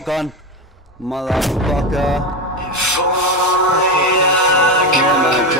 shotgun. Motherfucker. Oh my god, I can't